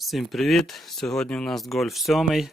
Всім привіт! Сьогодні у нас Golf 7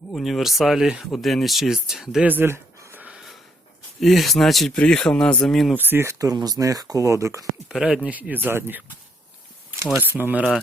в універсалі 1.6 дизель. І, значить, приїхав на заміну всіх тормозних колодок, передніх і задніх. Ось номера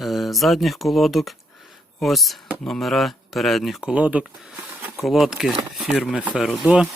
е, задніх колодок, ось номера передніх колодок. Колодки фірми Ferrodo.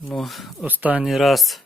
Ну, останній раз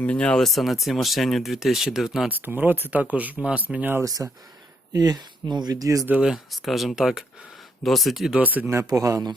Мінялися на цій машині у 2019 році, також в нас мінялися. І ну, від'їздили, скажімо так, досить і досить непогано.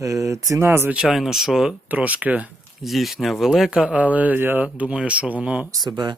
Е, Ціна, звичайно, що трошки їхня велика, але я думаю, що воно себе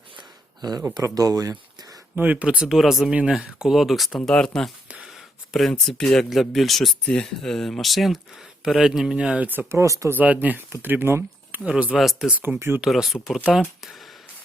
е, оправдовує. Ну і процедура заміни колодок стандартна. В принципі, як для більшості е, машин. Передні міняються просто, задні потрібно розвести з комп'ютера супорта,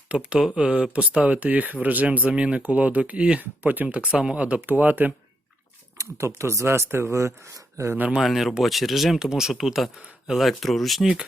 тобто е, поставити їх в режим заміни колодок і потім так само адаптувати, тобто звести в е, нормальний робочий режим, тому що тут електроручник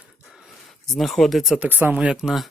знаходиться так само, як на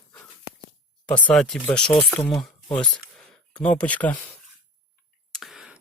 Passat B6. Ось кнопочка.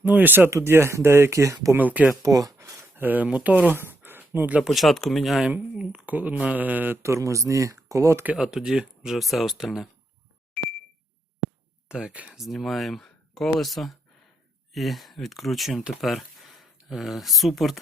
Ну і ще тут є деякі помилки по е, мотору. Ну, Для початку міняємо на е, тормозні колодки, а тоді вже все остальне. Так, знімаємо колесо і відкручуємо тепер е, супорт.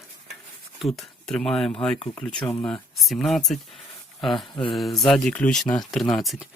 Тут тримаємо гайку ключом на 17, а е, ззаді ключ на 13.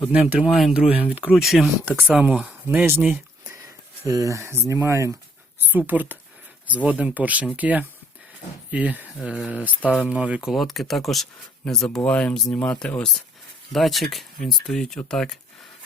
Одним тримаємо, другим відкручуємо. Так само нижній. Е, знімаємо супорт, зводимо поршеньки і е, ставимо нові колодки. Також не забуваємо знімати ось датчик. Він стоїть отак.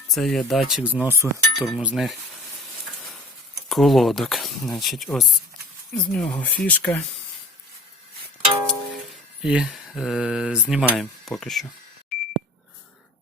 Це є датчик зносу тормозних колодок. Значить, ось з нього фішка. І е, знімаємо поки що.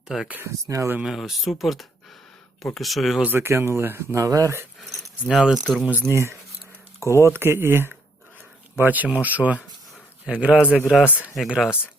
Так, зняли ми ось супорт. Поки що його закинули наверх. Зняли тормозні колодки і бачимо, що якраз, якраз, якраз.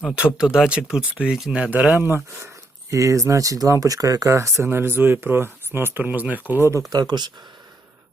Ну, тобто датчик тут стоїть не даремно. І значить лампочка, яка сигналізує про знос тормозних колодок, також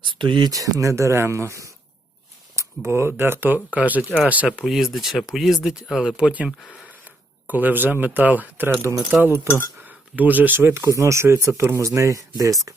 стоїть недаремно. Бо дехто каже, а ще поїздить, ще поїздить, але потім, коли вже метал тре до металу, то дуже швидко зношується тормозний диск.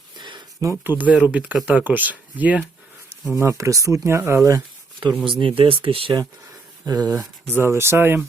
Ну, Тут виробітка також є, вона присутня, але тормозні диски ще е, залишаємо.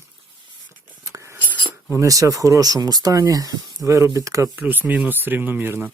Вони ще в хорошому стані, виробітка плюс-мінус рівномірна.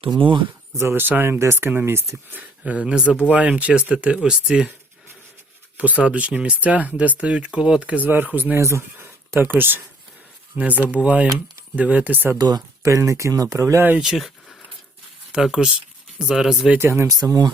Тому залишаємо диски на місці. Е, Не забуваємо чистити ось ці посадочні місця, де стають колодки зверху, знизу. Також не забуваємо дивитися до пильників направляючих. Також зараз витягнемо саму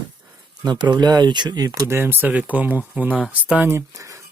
направляючу і подивимося, в якому вона стані.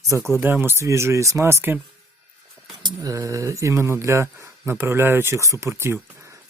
Закладемо свіжої смазки е, іменно для направляючих супортів.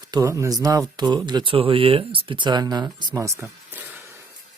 Хто не знав, то для цього є спеціальна смазка.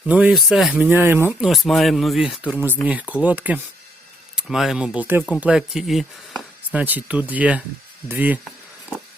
Ну і все, міняємо. Ось маємо нові тормозні колодки. Маємо болти в комплекті і значить, тут є дві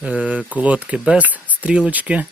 е, колодки без стрілочки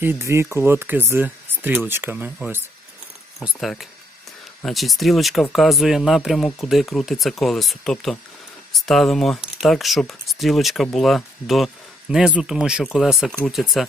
і дві колодки з стрілочками. Ось. Ось так. Значить, Стрілочка вказує напрямок, куди крутиться колесо. Тобто ставимо так, щоб стрілочка була до низу, тому що колеса крутяться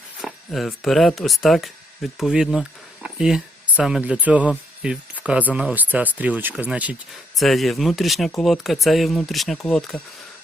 е, вперед, ось так, відповідно. І саме для цього і вказана ось ця стрілочка. Значить, це є внутрішня колодка, це є внутрішня колодка.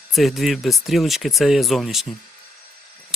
Цих дві без стрілочки, це є зовнішні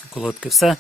колодки. Все.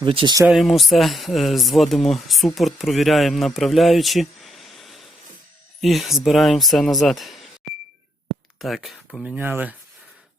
Вичищаємо все, е, зводимо супорт, провіряємо направляючі і збираємо все назад. Так, поміняли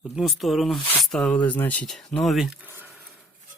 одну сторону, поставили, значить, нові.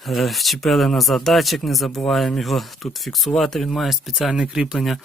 Е, Вчепили назад датчик, не забуваємо його тут фіксувати, він має спеціальне кріплення.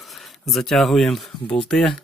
Затягуємо болти.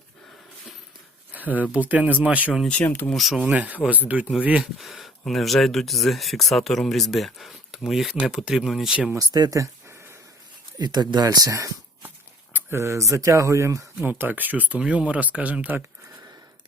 Е, Болти не змащував нічим, тому що вони ось йдуть нові, вони вже йдуть з фіксатором різьби. Тому їх не потрібно нічим мастити і так далі. Е, Затягуємо, ну так, з чувством юмора, скажімо так.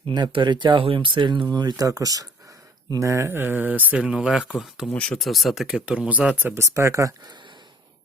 Не перетягуємо сильно, ну і також не е, сильно легко, тому що це все-таки тормоза, це безпека.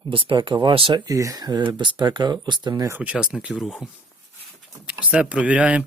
безпека ваша і е, безпека остальних учасників руху. Все провіряємо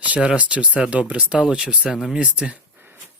ще раз, чи все добре стало, чи все на місці.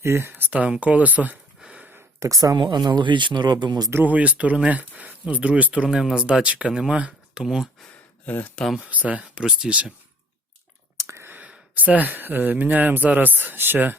І ставимо колесо. Так само аналогічно робимо з другої сторони. Ну, з другої сторони в нас датчика нема, тому там все простіше. Все, е, міняємо зараз ще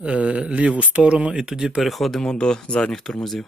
е, ліву сторону і тоді переходимо до задніх тормозів.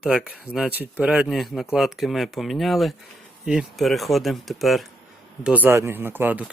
Так, значить, передні накладки ми поміняли і переходимо тепер до задніх накладок.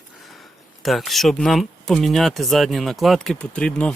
Так, щоб нам поміняти задні накладки, потрібно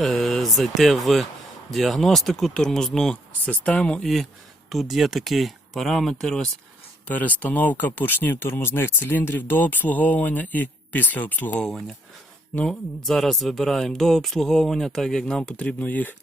е, зайти в діагностику, тормозну систему, і тут є такий параметр ось перестановка поршнів тормозних циліндрів до обслуговування і після обслуговування. Ну, Зараз вибираємо до обслуговування, так як нам потрібно їх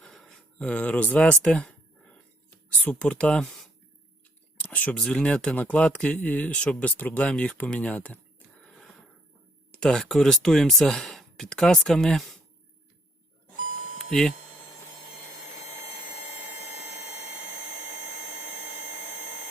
е, розвести з супорта, щоб звільнити накладки і щоб без проблем їх поміняти. Так, користуємося підказками і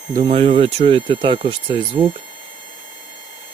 думаю, ви чуєте також цей звук.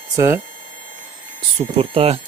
Це супорта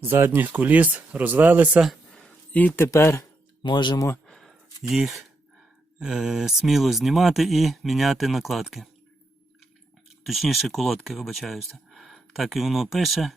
задніх коліс розвелися і тепер можемо їх е, сміло знімати і міняти накладки. Точніше, колодки, вибачаюся. Так і воно пише.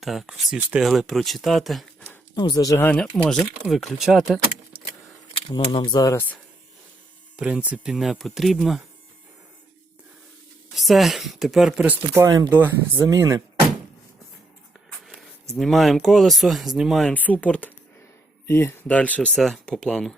Так, всі встигли прочитати. Ну, зажигання можемо виключати. Воно нам зараз, принципі, не потрібно. Все, тепер приступаємо до заміни. Знімаємо колесо, знімаємо супорт і далі все по плану.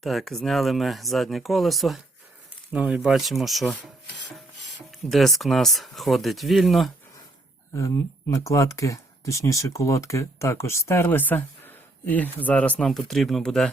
Так, зняли ми заднє колесо. Ну і бачимо, що диск у нас ходить вільно. Е, Накладки, точніше колодки також стерлися. І зараз нам потрібно буде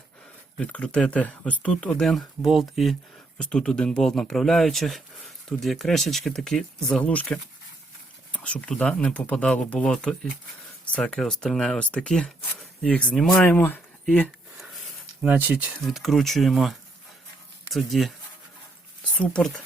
відкрутити ось тут один болт і ось тут один болт направляючих. Тут є кришечки, такі заглушки, щоб туди не попадало болото і всяке остальне ось такі. Їх знімаємо і значить, відкручуємо тоді супорт,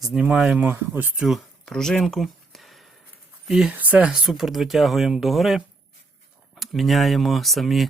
знімаємо ось цю пружинку. І все, супорт витягуємо догори, міняємо самі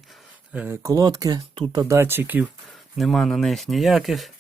колодки, тут датчиків нема на них ніяких,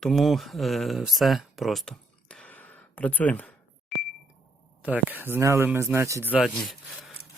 тому е, все просто. Працюємо. Так, зняли ми, значить, задній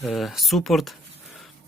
е, супорт.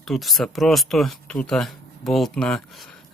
Тут все просто, тут болт на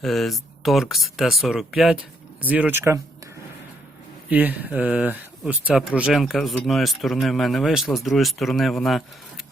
е, Torx T45 зірочка. І е, ось ця пружинка з одної сторони в мене вийшла, з другої сторони вона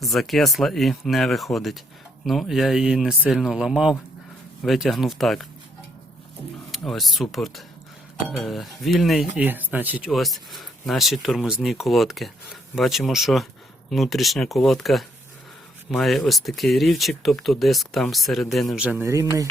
закисла і не виходить. Ну, Я її не сильно ламав, витягнув так. Ось супорт е, вільний і значить, ось наші тормозні колодки. Бачимо, що внутрішня колодка має ось такий рівчик, тобто диск там середини вже не рівний.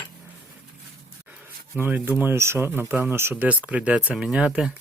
Ну і думаю, що напевно, що диск прийдеться міняти.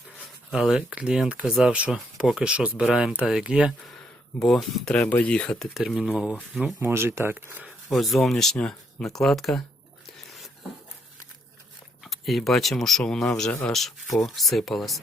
Але клієнт казав, що поки що збираємо так, як є, бо треба їхати терміново. Ну, може і так. Ось зовнішня накладка. І бачимо, що вона вже аж посипалась.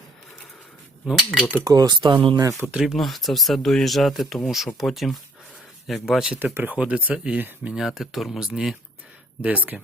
Ну, До такого стану не потрібно це все доїжджати, тому що потім, як бачите, приходиться і міняти тормозні диски.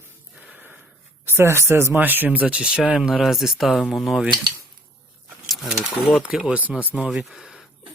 Все, все змащуємо, зачищаємо. Наразі ставимо нові е, колодки. Ось у нас нові.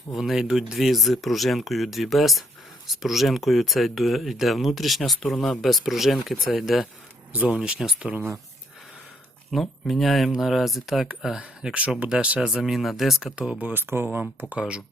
Вони йдуть дві з пружинкою, дві без. З пружинкою це йде внутрішня сторона, без пружинки це йде зовнішня сторона. Ну, Міняємо наразі так, а якщо буде ще заміна диска, то обов'язково вам покажу.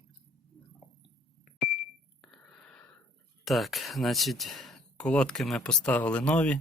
Так, значить, колодки ми поставили нові,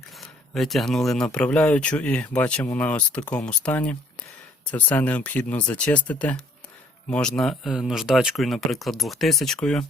витягнули направляючу і бачимо на ось такому стані. Це все необхідно зачистити. Можна е, наждачкою, наприклад, 2000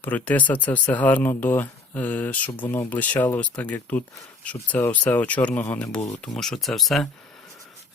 пройтися це все гарно, до, е, щоб воно блищало, ось так як тут, щоб це все чорного не було, тому що це все.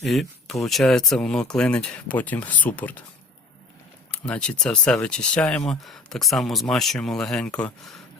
І виходить, воно клинить потім супорт. Значить, Це все вичищаємо, так само змащуємо легенько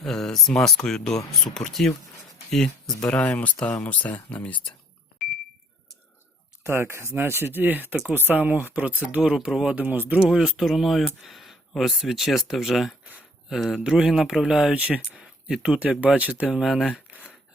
е, з маскою до супортів і збираємо, ставимо все на місце. Так, значить, і таку саму процедуру проводимо з другою стороною. Ось відчистив вже другі направляючі. І тут, як бачите, в мене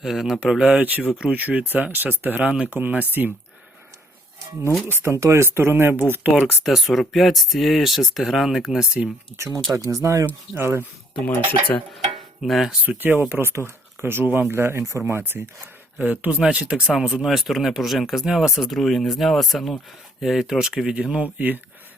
е, направляючі викручуються шестигранником на 7. Ну, з тамтої сторони був торкс Т-45, з цієї шестигранник на 7. Чому так не знаю, але думаю, що це не суттєво, просто кажу вам для інформації. Е, Тут, значить, так само з одної сторони пружинка знялася, з другої не знялася. Ну, я її трошки відігнув і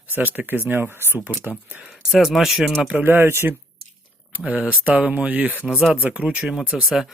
все ж таки зняв супорта. Все, змащуємо направляючи, е, ставимо їх назад, закручуємо це все.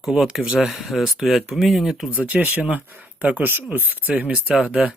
Колодки вже е, стоять поміняні, тут зачищено. Також ось в цих місцях, де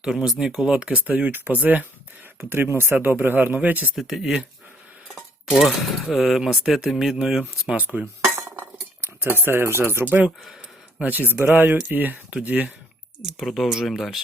тормозні колодки стають в пази, потрібно все добре гарно вичистити і помастити мідною смазкою. Це все я вже зробив. Значить, збираю і тоді продовжуємо далі.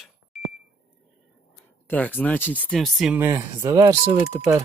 Так, значить, з тим всім ми завершили. Тепер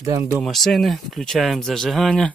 йдемо до машини, включаємо зажигання,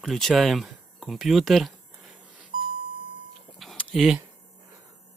включаємо комп'ютер і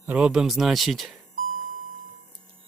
робимо, значить,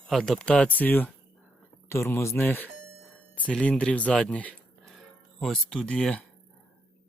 адаптацію тормозних циліндрів задніх. Ось тут є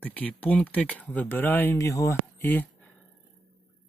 такий пунктик, вибираємо його і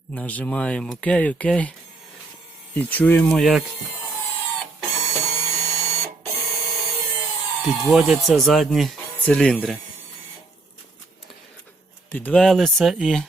нажимаємо ОК, ОК. І чуємо, як підводяться задні циліндри. Підвелися і,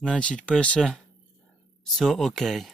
значить, пише все окей.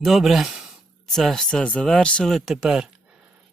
Добре, це все завершили. Тепер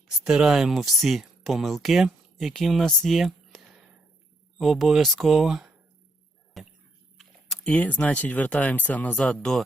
стираємо всі помилки, які в нас є. Обов'язково. І, значить, вертаємося назад до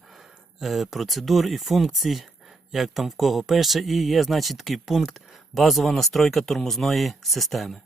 е, процедур і функцій, як там в кого пише. І є, значить, такий пункт базова настройка тормозної системи.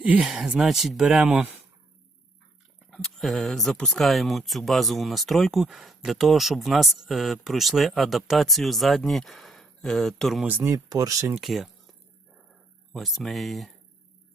І, значить, беремо, е, запускаємо цю базову настройку для того, щоб в нас е, пройшли адаптацію задні е, тормозні поршеньки. Ось ми її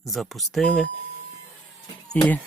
запустили. І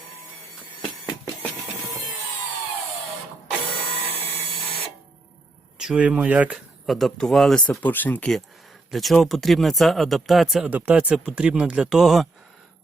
чуємо, як адаптувалися поршеньки. Для чого потрібна ця адаптація? Адаптація потрібна для того,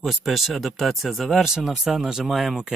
ось пише адаптація завершена, все, нажимаємо ОК.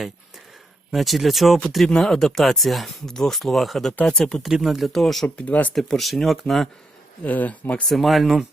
Значить, Для чого потрібна адаптація? В двох словах. Адаптація потрібна для того, щоб підвести поршеньок на е, максимальну,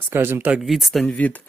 скажімо так, відстань від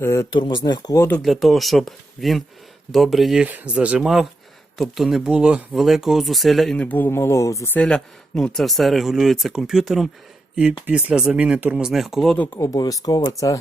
е, тормозних колодок, для того, щоб він добре їх зажимав. Тобто не було великого зусилля і не було малого зусилля. Ну, Це все регулюється комп'ютером. І після заміни тормозних колодок обов'язково це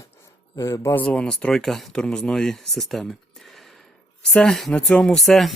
е, базова настройка тормозної системи. Все, на цьому все.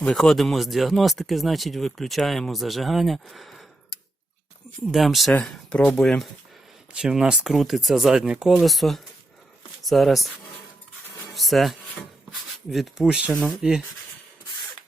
Виходимо з діагностики, значить, виключаємо зажигання. Йдемо ще пробуємо, чи в нас крутиться заднє колесо. Зараз все відпущено і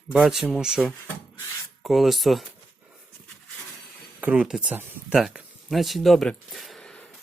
бачимо, що колесо крутиться. Так, значить, добре.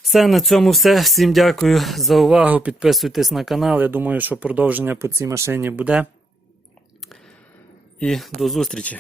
Все, на цьому все. Всім дякую за увагу. Підписуйтесь на канал. Я думаю, що продовження по цій машині буде. І до зустрічі!